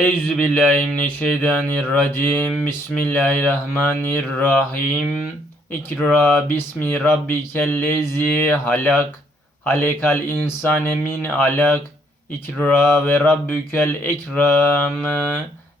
Eûzü billahi mineşşeytanirracim. Bismillahirrahmanirrahim. İkra bismi rabbikellezi halak. Halekal insane min alak. İkra ve rabbukel ekram.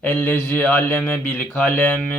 Ellezi alleme bil kalem.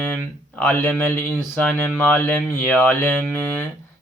Allemel insane malem ya'lem.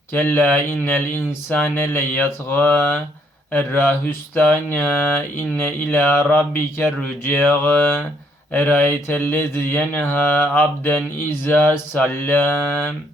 Kella innel insane leyatgâ. Errahüstâne inne ila rabbike rücâ. Eraeytellezi yenha abden izâ sallem.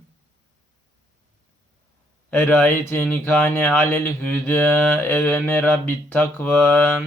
Eraeyteni kâne alel hüdâ evemera bit takva.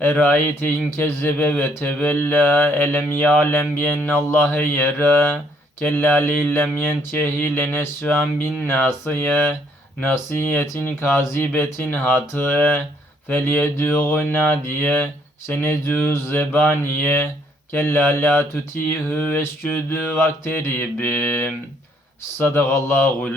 Eraeyte in kezzebe ve tevella elem ya'lem bi ennallâhe yera. Kella lillem yentehi lenesvan bin nasiye. Nasiyetin kazibetin hatı. Felyedû nadiye. Senedû zebaniye. Kella la tutihü vescudü vakteribim. Sadakallahu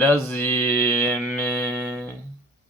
lazim.